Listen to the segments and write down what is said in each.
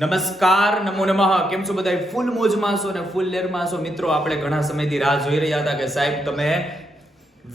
નમસ્કાર, નમો નમઃ. કેમ છો બધા ફૂલ મોજમાં છો અને ફૂલ લેરમાં છો? મિત્રો, આપણે ઘણા સમયથી રાહ જોઈ રહ્યા હતા કે સાહેબ, તમે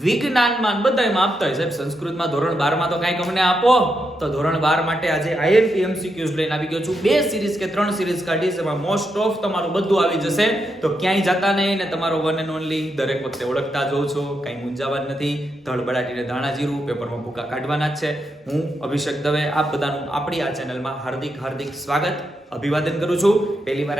વિજ્ઞાનમાં ને બધાયમાં આપતા હોય. સાહેબ, સંસ્કૃતમાં ધોરણ 12 માં તો કાંઈક અમને આપો. તો ધોરણ 12 માટે આજે આઈએમપી એમસીક્યુઝ લઈને આવી ગયો છું. બે સિરીઝ કે ત્રણ સિરીઝ કાઢી છે, એમાં મોસ્ટ ઓફ તમારું બધું આવી જશે. તો ક્યાંય જતા નહીં ને તમારો વન એન્ડ ઓનલી દરેક વખતે ઓળખતા જોઉં છો. કાંઈ મૂંઝાવાનું નથી. ધડબડાટીને દાણા જીરું, પેપરમાં ભૂકા કાઢવાના જ છે. હું અભિષેક દવે, આપ બધાનું આપણી આ ચેનલમાં હાર્દિક હાર્દિક સ્વાગત, અભિવાદન કરું છું. પહેલી વાર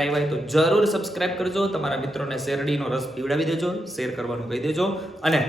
આવ્યા હોય તો જરૂર સબસ્ક્રાઇબ કરજો. તમારા મિત્રોને શેરડીનો રસ પીવડાવી દેજો, શેર કરવાનું કહી દેજો. અને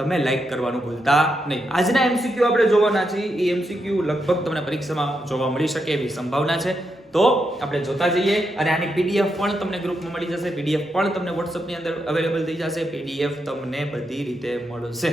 તમે લાઈક કરવાનું ભૂલતા નહીં. આજના એમસીક્યુ આપણે જોવાના છીએ. એ એમસીક્યુ લગભગ તમને પરીક્ષામાં જોવા મળી શકે એવી સંભાવના છે. તો આપણે જોતા જઈએ અને આની પીડીએફ પણ તમને ગ્રુપમાં મળી જશે. પીડીએફ પણ તમને વોટ્સઅપની અંદર અવેલેબલ થઈ જશે. પીડીએફ તમને બધી રીતે મળશે.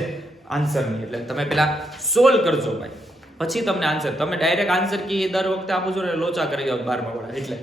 આન્સરની એટલે તમે પેલા સોલ્વ કરજો ભાઈ. પછી તમને આન્સર તમે ડાયરેક્ટ આન્સર કી દર વખતે આપો છો ને લોચા કરી જાવ બારમા વાળા. એટલે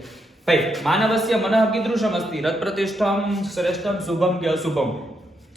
ભાઈ, માનવસ્ય મનઃ કીદૃશમ અસ્તિ રત પ્રતિષ્ઠમ શ્રેષ્ઠમ શુભમ કે અશુભમ?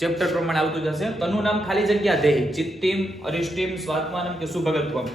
ચેપ્ટર પ્રમાણે આવતું જશે તનુ નામ ખાલી જગ્યા દેહ ચિત્તિમ, અરિષ્ટિમ, સ્વાત્માનમ કે સુભગત્વમ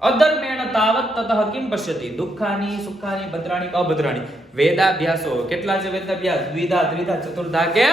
અધર્મેણ તાવત તતઃ કિમ પશ્યતિ? દુઃખાની, સુખાની, ભદ્રાણી અભદ્રાણી? વેદાભ્યાસો. કેટલા છે વેદાભ્યાસ? દ્વિધા, ત્રિધા, ચતુર્ધા કે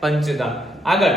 પંચધા? આગળ.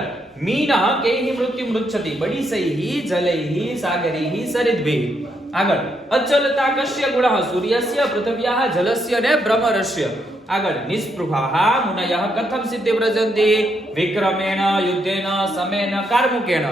મીન કેહી મૃત્યુ મૃચ્છતિ. બડીસૈહિ, જલૈહિ, સાગરીહિ સરિદ્ભિ આગળ. અચલતા કશ્ય ગુણઃ? સૂર્યસ્ય, પૃથવ્યાઃ, જલસ્ય ને ભ્રમરસ્ય આગળ નિષ્પ્રભાહા મુનયઃ કથમ સિદ્ધિ વ્રજંતિ, વિક્રમેણ યુદ્ધેન સમેન કાર્મુકેણ.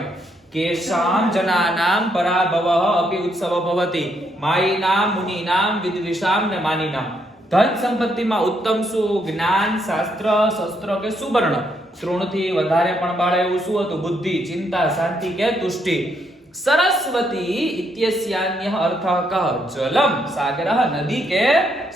કેશામ જનાનામ પરાભવઃ અપि ઉત્સવ ભવતિ, માયિનામ, મુનિનામ વિદ્વિષામ ને માનિનામ. ધન સંપત્તિમાં ઉત્તમ શું જ્ઞાન, શાસ્ત્ર, શસ્ત્ર કે સુવર્ણ. ત્રણથી વધારે પણ બાળે એવું શું હતું? બુદ્ધિ, ચિંતા, શાંતિ કે તુષ્ટિ. સરસ્વતી ઇત્યસ્યાન્ય અર્થ કહ જલમ, સાગરઃ નદી કે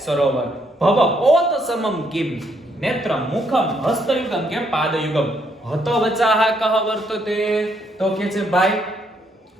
સરોવર. ભવ ઓત સમમ કિમ? નેત્ર મુખમ, હસ્તયુગમ કે પાદયુગમ. હત વચાહ, કહ વર્તતે? તો કે છે, ભાઈ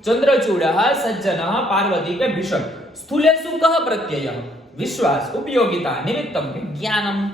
ચંદ્રચૂડ સજ્જન પાર્વતી કે ભીષણ. સ્થૂલેષુ કહ પ્રત્યય? વિશ્વાસ, ઉપયોગિતા, નિમિત્તમ કે જ્ઞાનમ?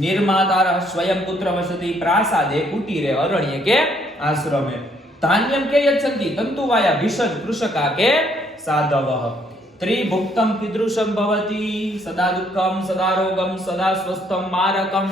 નિર્માતાર સ્વયં પુત્ર વસતિ, પ્રાસાદે કુટીરે, અરણ્ય કે આશ્રમે. ધાન્યમ કે યચ્છંતિ, તંતુવાયા ભીષજ કૃષકા કે સાધવઃ. ત્રિભુક્તમ કીદૃશમ ભવતિ સદા દુઃખમ સદા રોગમ સદા સ્વસ્થમ મારકમ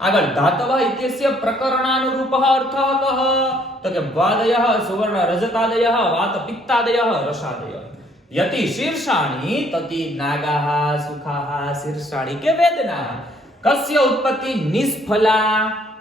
આગળ ધાતવા ઇત્યસ્ય પ્રકરણાનુરૂપઃ અર્થઃ તો કે વાદયઃ સુવર્ણ રજતાદયઃ વાત પિત્તાદયઃ રસાદયઃ યતિ શીર્ષાણી તતિ નાગાહ સુખાહ શીર્ષાણી કે વેદના કસ્ય ઉત્પત્તિ નિષ્ફલા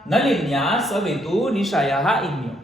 નલિન્યા સવિતુ નિશાયાઃ ઇન્યો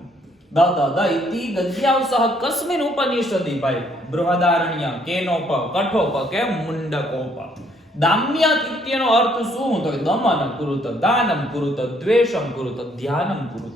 દ દ દ ઇતિ ગદ્યાંસઃ કસ્મિન ઉપનિષદિ ભાઈ. બૃહદારણ્ય, કેનોપ, કઠોપ કે મુંડકોપ. દામ્યાત ઇત્યનો અર્થ શું? તો દમન કુરુત, દાનમ કુરુત, દ્વેષમ કુરુત, ધ્યાનમ કુરુત.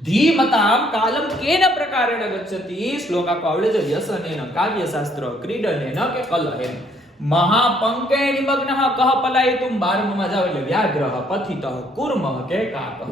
ધીમતામ કાલમ કેન પ્રકારેણ ગચ્છતિ? શ્લોક આખો આવડે છે. વ્યસનેન કાવ્યશાસ્ત્ર, ક્રીડનેન કે કલહેન? મહાપંકે નિમગ્નઃ કહ પલાયિતુમ બારમમાં જાવ એટલે વ્યાગ્રહ પથિતઃ, કુર્મ કે કાકઃ.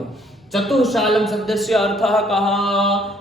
ચતુશાલમ શબ્દસ્ય અર્થ કહ.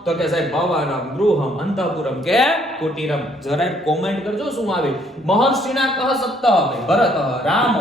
તો કે સાહેબ, ભવનમ, ગૃહમ, અંતઃપુરમ કે કુટીરમ. જરાય કોમેન્ટ કરજો શું આવે. મહર્ષિના કહ સપ્ત ભરત, રામ,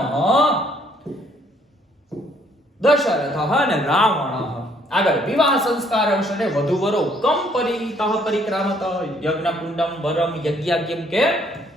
દશરથ અને રાવણ. આગળ, વિવાહ સંસ્કાર અવસરે વધુવરો કમ પરિતઃ પરિક્રામત યજ્ઞ કુંડમ વરમ યજ્ઞાગ્યમ કે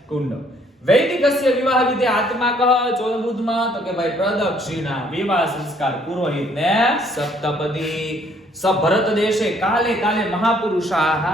કુંડમ. વૈદિકસ્ય વિવાહ વિધે આત્મા કહ ચોદુદમાં તો કે ભાઈ પ્રદક્ષિણા, વિવાહ સંસ્કાર પુરોહિત ને સપ્તપદી. સભરત દેશે કાલે કાલે મહાપુરુષાઃ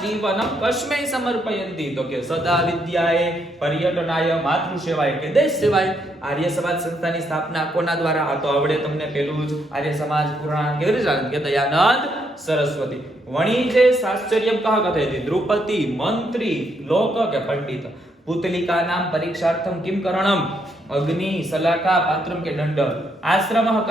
જીવનમ કસ્મૈ સમર્પયંતિ. તો કે સદા વિદ્યાએ પર્યટનાય માતૃ સેવાય કે દેશ સેવાય આર્ય સમાજ સંસ્થાની સ્થાપના કોના દ્વારા? આ તો આવડે તમને પેલું જ આર્ય સમાજ પુરાણ કેવી રીતે કે દયાનંદ સરસ્વતી. વણિજે સાશ્ચર્યમ કહ કથયતિ દ્રુપતિ મંત્રી, લોક કે પંડિત. પુતલિકાનામ પરીક્ષાર્થમ કિમ કરણમ? અગ્નિ, સલાકા, પાત્રમ કે દંડ? આશ્રમઃ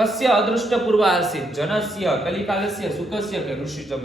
કસ્ય અદૃષ્ટ પૂર્વ આસીત જનસ્ય, કલિકાલસ્ય સુખસ્ય કે ઋષિચમ?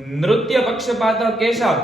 નૃત્ય પક્ષપાત કેશવ?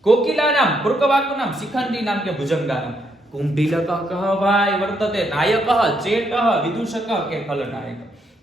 કોકિલાનામ, પુર્કવાકુનામ, શિખંડીનામ કે ભુજંગાનામ? કુંભીલક કહવાય વર્તતે, નાયકઃ ચેટઃ વિદુષક કે ખલનાયક?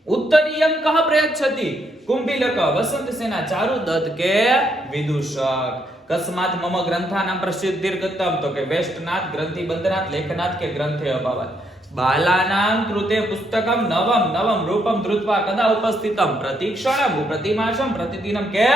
ઉત્તરીયમ કહ પ્રયચ્છતિ? કુંભીલક, વસંત સેના, ચારુદત્ત કે વિદુષક? કસ્માત મમ ગ્રંથાનામ પ્રસિદ્ધિર્ગતમ તો કે વેષ્ટનાથ, ગ્રંથિ બંધનાથ લેખનાથ કે ગ્રંથે અભાવત. બાલાનામ કૃતે પુસ્તકમ નવમ નવમ રૂપમ ધૃત્વા કદા ઉપસ્થિતમ? પ્રતિક્ષણમ પ્રતિમાસમ પ્રતિદિનમ કે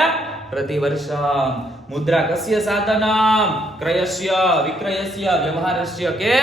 પ્રતિવર્ષમ? મુદ્રા કસ્ય સાધનમ, ક્રયસ્ય, વિક્રયસ્ય, વ્યવહારસ્ય કે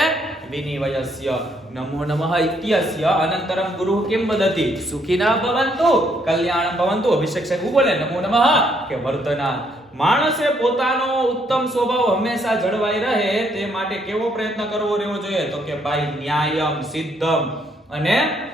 વિનિવયસ્ય નમો નમઃ ઇત્યસ્ય. અનંતરમ ગુરુ કેમ વદતિ? સુખિના ભવંતુ, કલ્યાણ ભવંતુ. અભિષેક સાહેબ બોલે? નમો નમઃ. કે વર્તના માણસે પોતાનો ઉત્તમ સ્વભાવ હંમેશા જળવાઈ રહે, તે માટે કેવો પ્રયત્ન કરવો રહેવો જોઈએ? તો કે ભાઈ ન્યાયમ સિદ્ધમ. અને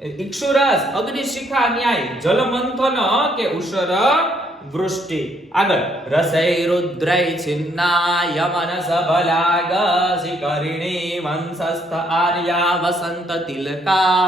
ઇક્ષુરસ અગ્નિશિખા ન્યાય, જલમંથન કે ઉષર વૃષ્ટિ આગળ રસૈ રુદ્રૈ છિન્ના યમન સબલાગ શિકરિણી વંશસ્થ આર્યા વસંત તિલકા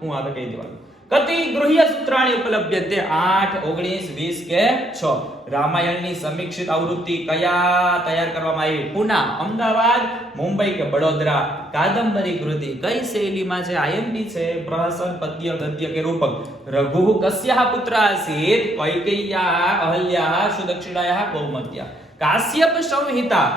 હું આગળ કહી દેવાનું કતિ ગૃહ્ય સૂત્રાણી ઉપલબ્ધ્યતે? 8 19 20 કે 6 રામાયણની સમીક્ષિત આવૃત્તિ કયા તૈયાર કરવામાં આવી? પુના, અમદાવાદ, મુંબઈ કે વડોદરા? કાદંબરી કૃતિ કઈ શૈલીમાં છે? આઈએમપી છે? પ્રહસન, પદ્ય, ગદ્ય કે રૂપક? રઘુ, કસ્યા, પુત્ર આસીત કૈકેય્યા, અહલ્યા, સુદક્ષિણાયા, કૌમત્યા? કાશ્યપ સંહિતા,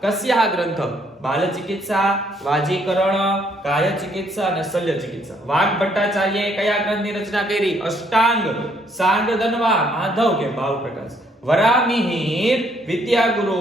કસ્યા ગ્રંથ બાલ ચિકિત્સા વાજીકરણ કાય ચિકિત્સા અને શલ્ય ચિકિત્સા વાઘ ભટ્ટાચાર્યએ કયા ગ્રંથની રચના કરી? અષ્ટાંગ, સાંગ ધનવા માધવ કે ભાવ પ્રકાશ વરામિહિર વિદ્યાગુરુ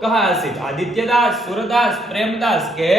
કહાસિત, આદિત્યદાસ, સુરદાસ, પ્રેમદાસ કે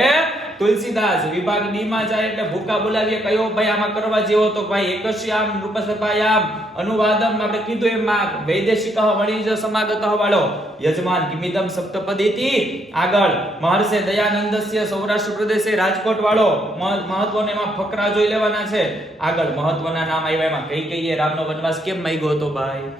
તુલસીદાસ વિભાગ ડી માં જાય એટલે ભૂકા બોલાવીએ, કયો ભાઈ આમાં કરવા જેવો તો ભાઈ એકશ્યામ નૃપસપાયામ અનુવાદમ, આપણે કીધું એમાં વૈદેશિક વણિજ સમાગત વાળો યજમાન કિમિતમ સપ્તપદીતિ. આગળ મહર્ષિ દયાનંદસ્ય સૌરાષ્ટ્ર પ્રદેશે રાજકોટ વાળો. મહ- મહત્વનો એમાં ફકરા જોઈ લેવાના છે. આગળ મહત્વના નામ આવ્યા એમાં. કઈ કઈએ? રામનો વનવાસ કેમ માંગ્યો હતો ભાઈ?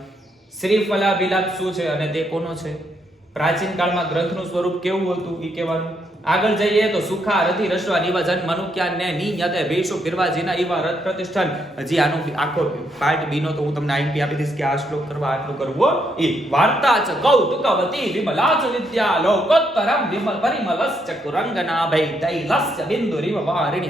શ્રીફલા વિલાપ શું છે અને તે કોનો છે? પ્રાચીન કાળમાં ગ્રંથનું સ્વરૂપ કેવું હતું એ કહેવાનું? આગળ જઈએ તો સુખા રતિ રસવા નિવા મનુક્યા ને ની યતે ભેષો ફિરવાજીના ઈવા રથ પ્રતિષ્ઠાન. હજી આનો આખો પાર્ટ બી નો તો હું તમને આઈપી આપી દઈશ કે આ શ્લોક કરવા આટલું કરવું એ વાર્તા ચ કૌતુકવતી વિમલા ચ વિદ્યા લોકોત્તરમ વિમલ પરિમલસ ચ કુરંગના ભૈ તૈલસ્ય બિંદુરિવ વારિણી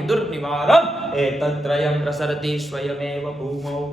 દુર્નિવારમ. એ તત્રયમ પ્રસરતિ સ્વયમેવ ભૂમૌ.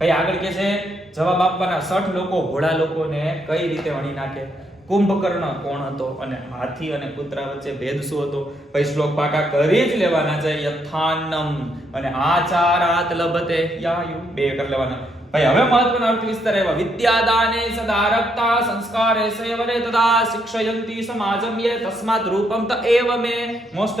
ભાઈ આગળ કે છે? જવાબ આપવાના 60 લોકો ઘોડા લોકોને કઈ રીતે વણી નાખે? કુંભકર્ણ કોણ હતો અને હાથી અને કૂતરા વચ્ચે ભેદ શું હતો? પછી શ્લોક પાકા કરી જ લેવાના છે યથાનમ અને આચારાત લભતે યાયુ. બે કરી લેવાના. ભાઈ, હવે મહત્વનો અર્થ વિસ્તાર એવા વિદ્યાદાને સદારક્તા સંસ્કારે સેવને તદા શિક્ષયંતિ સમાજમ તસ્માત રૂપમ ત એવ મે મોસ્ટ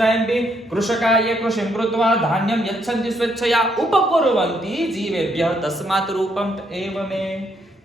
આઈએમપી કૃષકાય કૃષિમ કૃત્વા ધાન્યમ યચ્છન્તિ સ્વેચ્છયા. ઉપકુર્વંતિ જીવેભ્યઃ તસ્માત રૂપમ ત એવ મે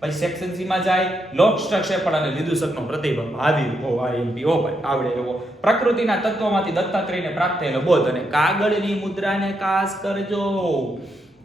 પછી સેક્શન સી માં જાય, લોક પ્રક્ષેપણ અને વિદુષકનો પ્રતિબંધ આવી ઓ આઈએમપી ઓ ભાઈ આવડે એવો. પ્રકૃતિના તત્વોમાંથી દત્તાત્રેયને પ્રાપ્ત થયેલો બોધ અને કાગળની મુદ્રાને કાસ કરજો.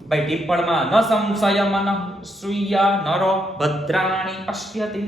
ભાઈ, ટિપ્પણમાં, ન સંશયમ ન સુયા નરો ભદ્રાણી પશ્યતિ,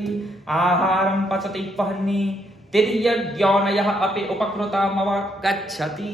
આહારમ પચતિ પહની તિર્યજ્ઞોનયઃ અપે ઉપકૃતામવ ગચ્છતિ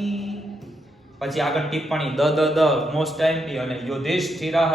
પછી આગળ ટિપ્પણી, દ દ દ મોસ્ટ આઈએમપી અને યુધિષ્ઠિરઃ.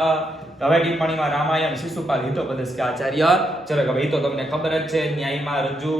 હવે ટિપ્પણીમાં રામાયણ, શિશુપાલ હિતોપદેશ કે આચાર્ય. ચલો હવે તો તમને ખબર જ છે, ન્યાયમાં રજુ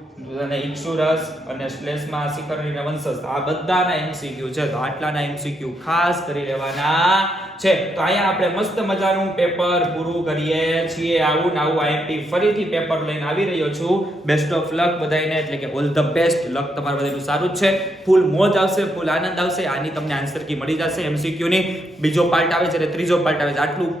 અને ઇક્ષુરસ અને શ્લેષમાં શિખરની વંશસ્થ આ બધાના એમસીક્યુ છે. તો આટલાના એમસીક્યુ ખાસ કરી લેવાના છે. તો અહીંયા આપણે મસ્ત મજાનું પેપર પૂરું કરીએ છીએ. આવું આવું આઈએમપી ફરીથી પેપર લઈને આવી રહ્યો છું. બેસ્ટ ઓફ લક બધાને એટલે કે ઓલ ધ બેસ્ટ લક તમારા બધાનું સારું જ છે. ફૂલ મોજ આવશે, ફૂલ આનંદ આવશે. આની તમને આન્સર કી મળી જશે MCQ ની. બીજો પાર્ટ આવે છે અને ત્રીજો પાર્ટ આવે છે. આટલું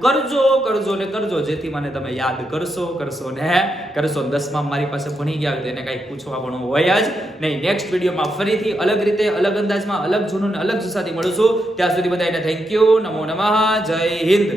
કરજો કરજો ને કરજો. જેથી મને તમે યાદ કરશો કરશો ને, કરશો. દસમા મારી પાસે ભણી ગયા તો એને પણ હોય જ નહીં નેક્સ્ટ વિડીયોમાં ફરીથી અલગ રીતે, અલગ અંદાજમાં, અલગ જૂનું ને અલગ જુસાથી મળું ત્યાં સુધી બધાને થેન્ક યુ નમો નમઃ. જય હિન્દ.